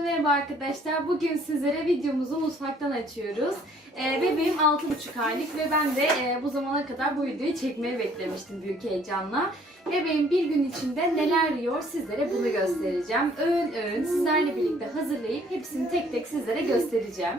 merhaba arkadaşlar. Bugün sizlere videomuzu mutfaktan açıyoruz. Ee, bebeğim 6,5 aylık ve ben de e, bu zamana kadar bu videoyu çekmeyi beklemiştim büyük heyecanla. Bebeğim bir gün içinde neler yiyor sizlere bunu göstereceğim. Öğün öğün sizlerle birlikte hazırlayıp hepsini tek tek sizlere göstereceğim.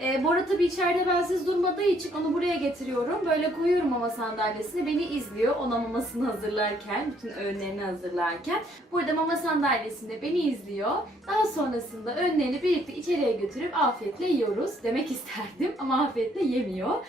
Ee, Bora tabii içeride bensiz durmadığı için onu buraya getiriyorum. Böyle koyuyorum mama sandalyesine. Beni izliyor ona mamasını hazırlarken, bütün öğünlerini hazırlarken. Burada mama sandalyesinde beni izliyor. Daha sonrasında önlerini birlikte içeriye götürüp afiyetle yiyoruz demek isterdim ama afiyetle yemiyor.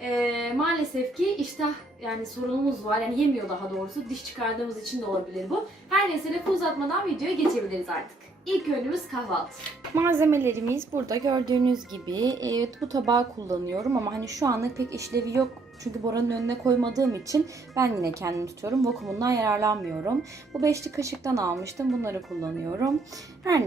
Ee, maalesef ki iştah yani sorunumuz var. Yani yemiyor daha doğrusu. Diş çıkardığımız için de olabilir bu. Her neyse lafı uzatmadan videoya geçebiliriz artık. İlk öğünümüz kahvaltı. Malzemelerimiz burada gördüğünüz gibi. Evet bu tabağı kullanıyorum ama hani şu anlık pek işlevi yok. Çünkü Bora'nın önüne koymadığım için ben yine kendim tutuyorum. Vakumundan yararlanmıyorum. Bu beşli kaşıktan almıştım. Bunları kullanıyorum. Her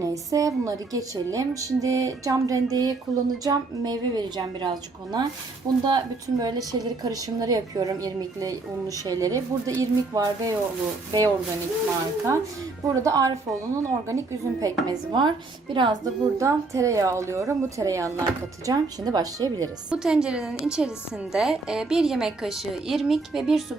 neyse bunları geçelim. Şimdi cam rendeyi kullanacağım. Meyve vereceğim birazcık ona. Bunda bütün böyle şeyleri karışımları yapıyorum. irmikli unlu şeyleri. Burada irmik var. Beyoğlu, Beyorganik marka. Burada Arifoğlu'nun organik üzüm pekmezi var. Biraz da burada tereyağı alıyorum. Bu tereyağından katacağım. Şimdi başlayabiliriz. Bu tencerenin içerisinde e, bir yemek kaşığı irmik ve bir su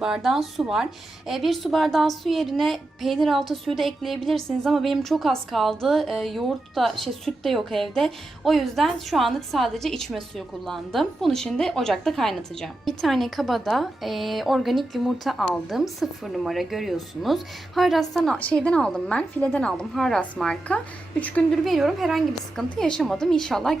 bardağı su var. E, Bir su bardağı su yerine peynir altı suyu da ekleyebilirsiniz ama benim çok az kaldı. E, Yoğurt da şey süt de yok evde. O yüzden şu anlık sadece içme suyu kullandım. Bunu şimdi ocakta kaynatacağım. Bir tane kabada e, organik yumurta aldım. Sıfır numara görüyorsunuz. Harras'tan şeyden aldım ben. Fileden aldım. Harras marka. 3 gündür veriyorum. Herhangi bir sıkıntı yaşamadım. İnşallah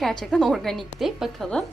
gerçekten organikti. Bakalım.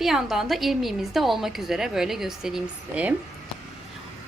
Bir yandan da irmiğimiz de olmak üzere böyle göstereyim size.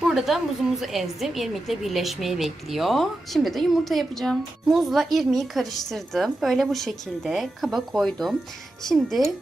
Burada da muzumuzu ezdim. İrmikle birleşmeyi bekliyor. Şimdi de yumurta yapacağım. Muzla irmiği karıştırdım. Böyle bu şekilde kaba koydum. Şimdi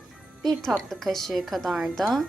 bir tatlı kaşığı kadar da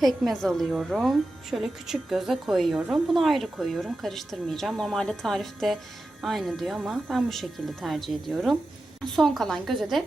pekmez alıyorum. Şöyle küçük göze koyuyorum. Bunu ayrı koyuyorum. Karıştırmayacağım. Normalde tarifte aynı diyor ama ben bu şekilde tercih ediyorum. Son kalan göze de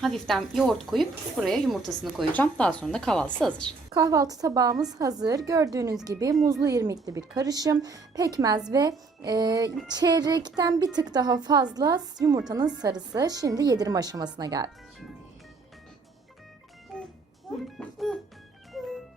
hafiften yoğurt koyup buraya yumurtasını koyacağım. Daha sonra da kahvaltısı hazır. Kahvaltı tabağımız hazır. Gördüğünüz gibi muzlu irmikli bir karışım. Pekmez ve e, çeyrekten bir tık daha fazla yumurtanın sarısı. Şimdi yedirme aşamasına geldik.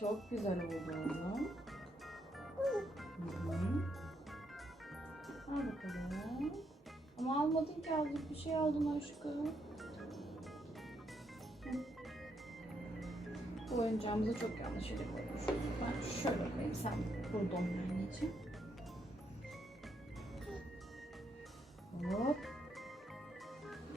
Çok güzel oldu oğlum. Al bakalım. Ama almadın ki azıcık bir şey aldın aşkım. Bu oyuncağımızı çok yanlış yere koymuşuz. Ben şöyle koyayım sen burada onun için. Hop.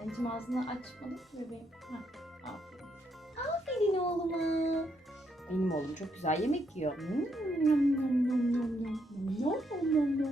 Anneciğim ağzını açmadın mı bebeğim? Heh, aferin. Aferin oğluma. Benim oğlum çok güzel yemek yiyor. Hmm, nom, nom, nom, nom, nom. Nom, nom, nom, nom.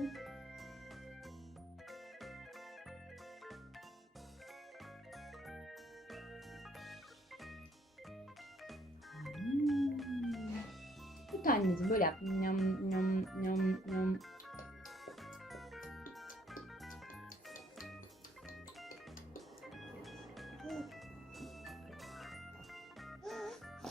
Anneciğim böyle yap. Nyam nyam nyam nyam.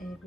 Evet.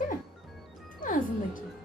Değil mi? Ağzındaki.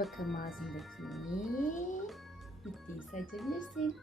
Bakalım ağzındakini. Bittiyse açabilirsin.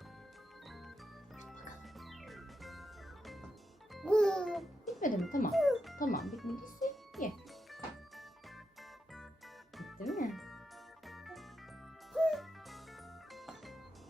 Bitmedi mi? Tamam. Tamam bitmediyse ye. Bitti mi?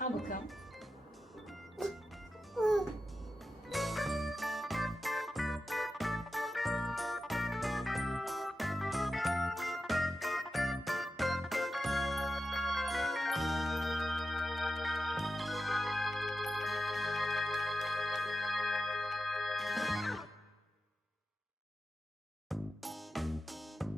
Al bakalım.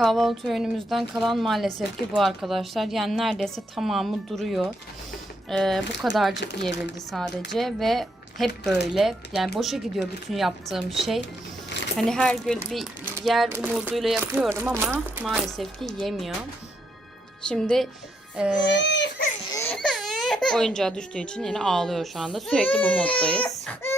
Kahvaltı öğünümüzden kalan maalesef ki bu arkadaşlar. Yani neredeyse tamamı duruyor. Ee, bu kadarcık yiyebildi sadece ve hep böyle. Yani boşa gidiyor bütün yaptığım şey. Hani her gün bir yer umuduyla yapıyorum ama maalesef ki yemiyor. Şimdi e, oyuncağı düştüğü için yine ağlıyor şu anda. Sürekli bu moddayız.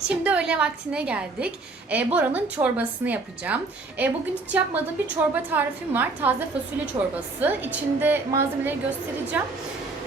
Şimdi öğle vaktine geldik. Ee, Bora'nın çorbasını yapacağım. Ee, bugün hiç yapmadığım bir çorba tarifim var. Taze fasulye çorbası. İçinde malzemeleri göstereceğim.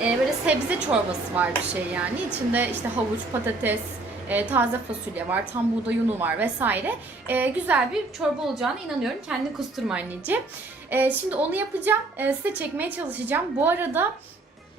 Ee, böyle sebze çorbası var bir şey yani. İçinde işte havuç, patates, e, taze fasulye var, tam buğday unu var vesaire. Ee, güzel bir çorba olacağına inanıyorum. Kendi kusturma anneciğim. Ee, şimdi onu yapacağım. Ee, size çekmeye çalışacağım. Bu arada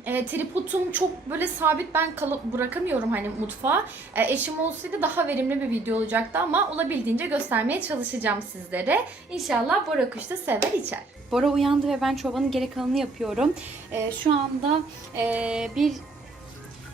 e, tripodum çok böyle sabit ben kalıp bırakamıyorum hani mutfağa. E, eşim olsaydı daha verimli bir video olacaktı ama olabildiğince göstermeye çalışacağım sizlere. İnşallah Bora Kuş da sever içer. Bora uyandı ve ben çorbanın geri kalanını yapıyorum. Ee, şu anda e, bir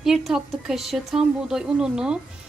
bir tatlı kaşığı tam buğday ununu e,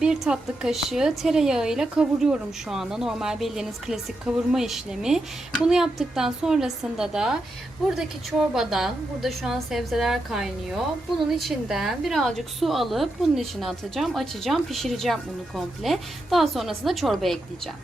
bir tatlı kaşığı tereyağıyla kavuruyorum şu anda. Normal bildiğiniz klasik kavurma işlemi. Bunu yaptıktan sonrasında da buradaki çorbadan, burada şu an sebzeler kaynıyor. Bunun içinden birazcık su alıp bunun içine atacağım, açacağım, pişireceğim bunu komple. Daha sonrasında çorba ekleyeceğim.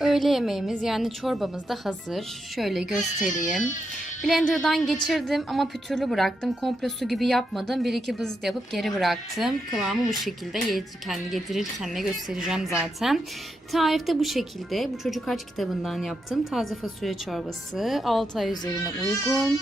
Öğle yemeğimiz yani çorbamız da hazır. Şöyle göstereyim. Blender'dan geçirdim ama pütürlü bıraktım. Komple su gibi yapmadım. Bir iki bızıt yapıp geri bıraktım. Kıvamı bu şekilde. Yedirken, yedirirken de göstereceğim zaten. Tarifte bu şekilde. Bu çocuk aç kitabından yaptım. Taze fasulye çorbası. 6 ay üzerine uygun.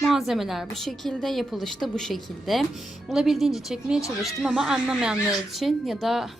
Malzemeler bu şekilde, yapılış da bu şekilde. Olabildiğince çekmeye çalıştım ama anlamayanlar için ya da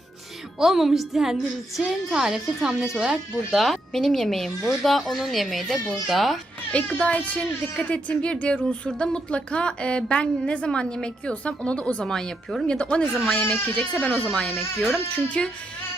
olmamış diyenler için tarifi tam net olarak burada. Benim yemeğim burada, onun yemeği de burada. Ek gıda için dikkat ettiğim bir diğer unsur da mutlaka e, ben ne zaman yemek yiyorsam onu da o zaman yapıyorum. Ya da o ne zaman yemek yiyecekse ben o zaman yemek yiyorum. Çünkü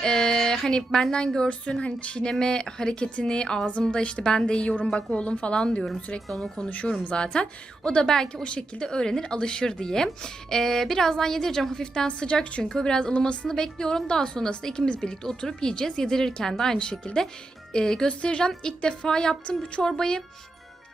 e, hani benden görsün hani çiğneme hareketini ağzımda işte ben de yiyorum bak oğlum falan diyorum. Sürekli onu konuşuyorum zaten. O da belki o şekilde öğrenir alışır diye. E, birazdan yedireceğim hafiften sıcak çünkü o biraz ılımasını bekliyorum. Daha sonrasında ikimiz birlikte oturup yiyeceğiz. Yedirirken de aynı şekilde e, göstereceğim. İlk defa yaptım bu çorbayı.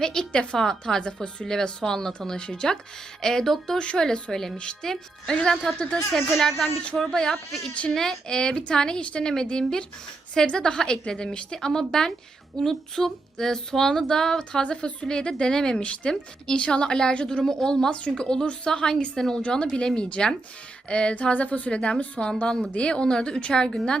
Ve ilk defa taze fasulye ve soğanla tanışacak. E, doktor şöyle söylemişti. Önceden tattırdığın sebzelerden bir çorba yap ve içine e, bir tane hiç denemediğim bir sebze daha ekle demişti. Ama ben unuttum. E, soğanı da taze fasulyeyi de denememiştim. İnşallah alerji durumu olmaz. Çünkü olursa hangisinden olacağını bilemeyeceğim. E, taze fasulyeden mi soğandan mı diye. Onları da üçer günden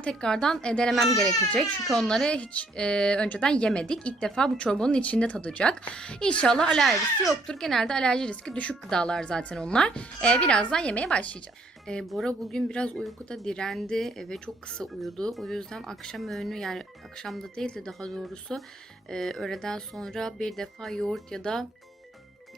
tekrardan e, denemem gerekecek. Çünkü onları hiç e, önceden yemedik. İlk defa bu çorbanın içinde tadacak. İnşallah alerjisi yoktur. Genelde alerji riski düşük gıdalar zaten onlar. E, birazdan yemeye başlayacağım. E, Bora bugün biraz uykuda direndi e, ve çok kısa uyudu. O yüzden akşam öğünü yani akşamda değil de daha doğrusu e, öğleden sonra bir defa yoğurt ya da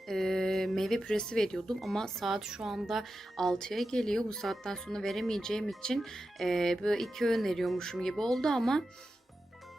e, meyve püresi veriyordum ama saat şu anda 6'ya geliyor. Bu saatten sonra veremeyeceğim için e, böyle iki öğün veriyormuşum gibi oldu ama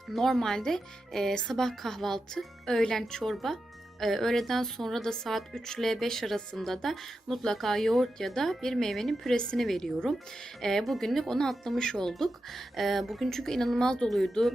normalde e, sabah kahvaltı, öğlen çorba, e, öğleden sonra da saat 3 ile 5 arasında da mutlaka yoğurt ya da bir meyvenin püresini veriyorum. E, bugünlük onu atlamış olduk. E, bugün çünkü inanılmaz doluydu.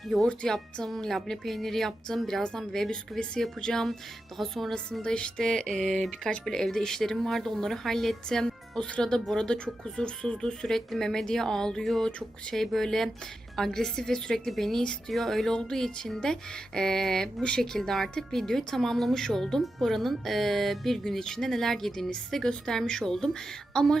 Yoğurt yaptım, labne peyniri yaptım. Birazdan V bisküvisi yapacağım. Daha sonrasında işte e, birkaç böyle evde işlerim vardı. Onları hallettim. O sırada Bora da çok huzursuzdu. Sürekli meme diye ağlıyor. Çok şey böyle agresif ve sürekli beni istiyor. Öyle olduğu için de e, bu şekilde artık videoyu tamamlamış oldum. Bora'nın e, bir gün içinde neler yediğini size göstermiş oldum. Ama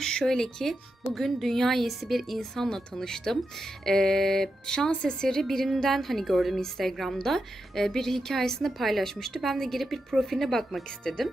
şöyle ki bugün dünya iyisi bir insanla tanıştım. E, şans eseri birinden hani gördüm Instagram'da. E, bir hikayesinde paylaşmıştı. Ben de girip bir profiline bakmak istedim.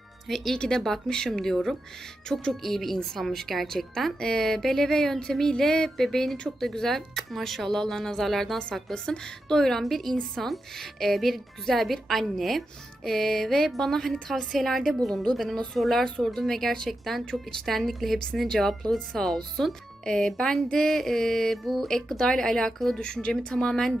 Ve iyi ki de bakmışım diyorum. Çok çok iyi bir insanmış gerçekten. Ee, BLV yöntemiyle bebeğini çok da güzel maşallah Allah nazarlardan saklasın doyuran bir insan. Ee, bir güzel bir anne. Ee, ve bana hani tavsiyelerde bulundu. Ben ona sorular sordum ve gerçekten çok içtenlikle hepsini cevapladı sağ olsun. Ee, ben de e, bu ek gıda ile alakalı düşüncemi tamamen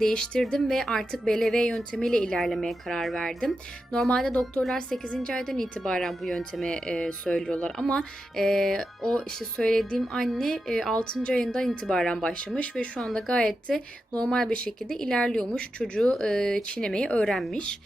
değiştirdim ve artık BLV yöntemiyle ilerlemeye karar verdim. Normalde doktorlar 8. aydan itibaren bu yöntemi e, söylüyorlar ama e, o işte söylediğim anne e, 6. ayından itibaren başlamış ve şu anda gayet de normal bir şekilde ilerliyormuş. Çocuğu e, çiğnemeyi öğrenmiş.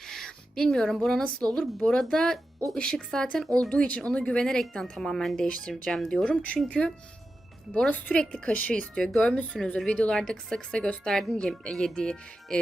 Bilmiyorum Bora nasıl olur. Bora'da o ışık zaten olduğu için ona güvenerekten tamamen değiştireceğim diyorum. Çünkü Bora sürekli kaşığı istiyor. Görmüşsünüzdür. Videolarda kısa kısa gösterdim ye- yediği e,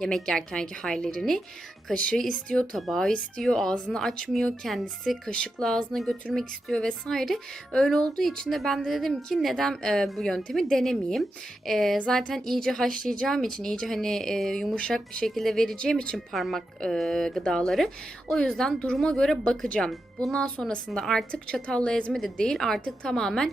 yemek yerkenki hallerini. Kaşığı istiyor, tabağı istiyor, ağzını açmıyor. Kendisi kaşıkla ağzına götürmek istiyor vesaire. Öyle olduğu için de ben de dedim ki neden e, bu yöntemi denemeyeyim. E, zaten iyice haşlayacağım için, iyice hani e, yumuşak bir şekilde vereceğim için parmak e, gıdaları. O yüzden duruma göre bakacağım. Bundan sonrasında artık çatalla ezme de değil artık tamamen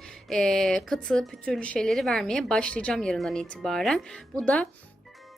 e, katı pütürlü şeyleri vermeye başlayacağım yarından itibaren. Bu da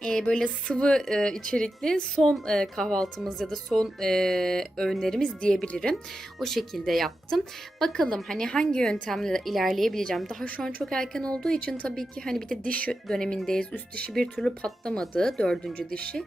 e, böyle sıvı e, içerikli son e, kahvaltımız ya da son e, öğünlerimiz diyebilirim. O şekilde yaptım. Bakalım hani hangi yöntemle ilerleyebileceğim. Daha şu an çok erken olduğu için tabii ki hani bir de diş dönemindeyiz. Üst dişi bir türlü patlamadı. Dördüncü dişi.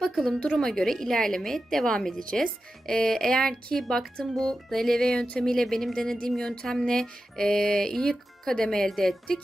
Bakalım duruma göre ilerlemeye devam edeceğiz. E, eğer ki baktım bu LV yöntemiyle benim denediğim yöntemle e, iyi kademe elde ettik.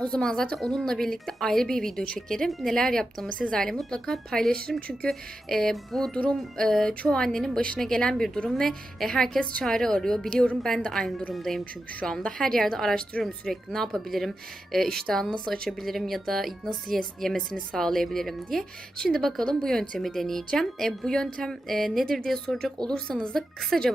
O zaman zaten onunla birlikte ayrı bir video çekerim. Neler yaptığımı sizlerle mutlaka paylaşırım. Çünkü e, bu durum e, çoğu annenin başına gelen bir durum ve e, herkes çare arıyor. Biliyorum ben de aynı durumdayım çünkü şu anda. Her yerde araştırıyorum sürekli ne yapabilirim, e, iştahını nasıl açabilirim ya da nasıl yes- yemesini sağlayabilirim diye. Şimdi bakalım bu yöntemi deneyeceğim. E, bu yöntem e, nedir diye soracak olursanız da kısaca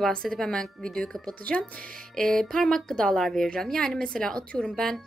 bahsedip hemen videoyu kapatacağım. E, parmak gıdalar vereceğim. Yani mesela atıyorum ben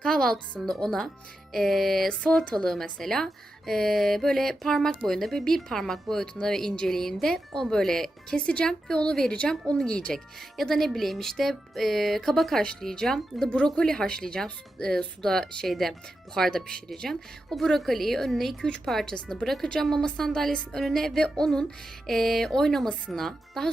kahvaltısında ona e, salatalığı mesela e, böyle parmak boyunda bir, bir parmak boyutunda ve inceliğinde onu böyle keseceğim ve onu vereceğim onu yiyecek. Ya da ne bileyim işte e, kabak haşlayacağım ya da brokoli haşlayacağım e, suda şeyde buharda pişireceğim. O brokoliyi önüne 2-3 parçasını bırakacağım mama sandalyesinin önüne ve onun e, oynamasına daha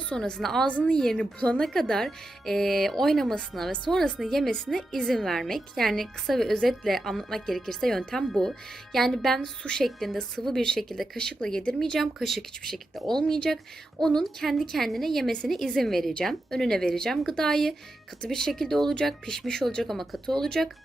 sonrasında ağzının yerini bulana kadar e, oynamasına ve sonrasında yemesine izin vermek. Yani kısa ve özetle anlatmak gerekirse yöntem bu. Yani ben su şeklinde sıvı bir şekilde kaşıkla yedirmeyeceğim. Kaşık hiçbir şekilde olmayacak. Onun kendi kendine yemesine izin vereceğim. Önüne vereceğim gıdayı. Katı bir şekilde olacak. Pişmiş olacak ama katı olacak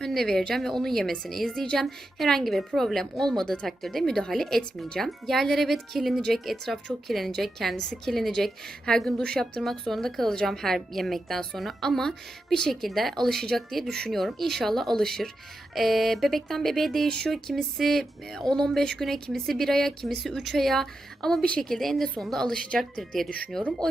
önüne vereceğim ve onun yemesini izleyeceğim. Herhangi bir problem olmadığı takdirde müdahale etmeyeceğim. Yerler evet kirlenecek, etraf çok kirlenecek, kendisi kirlenecek. Her gün duş yaptırmak zorunda kalacağım her yemekten sonra ama bir şekilde alışacak diye düşünüyorum. İnşallah alışır. Ee, bebekten bebeğe değişiyor. Kimisi 10-15 güne, kimisi 1 aya, kimisi 3 aya ama bir şekilde en de sonunda alışacaktır diye düşünüyorum. O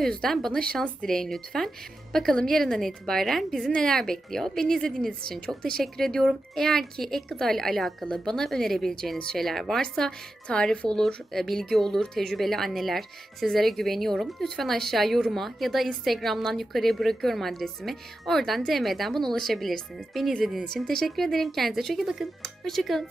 yüzden bana şans dileyin lütfen. Bakalım yarından itibaren bizi neler bekliyor. Beni izlediğiniz için çok teşekkür ediyorum. Eğer ki ek gıda ile alakalı bana önerebileceğiniz şeyler varsa tarif olur, e, bilgi olur, tecrübeli anneler sizlere güveniyorum. Lütfen aşağı yoruma ya da Instagram'dan yukarıya bırakıyorum adresimi. Oradan DM'den bana ulaşabilirsiniz. Beni izlediğiniz için teşekkür ederim. Kendinize çok iyi bakın. Hoşçakalın.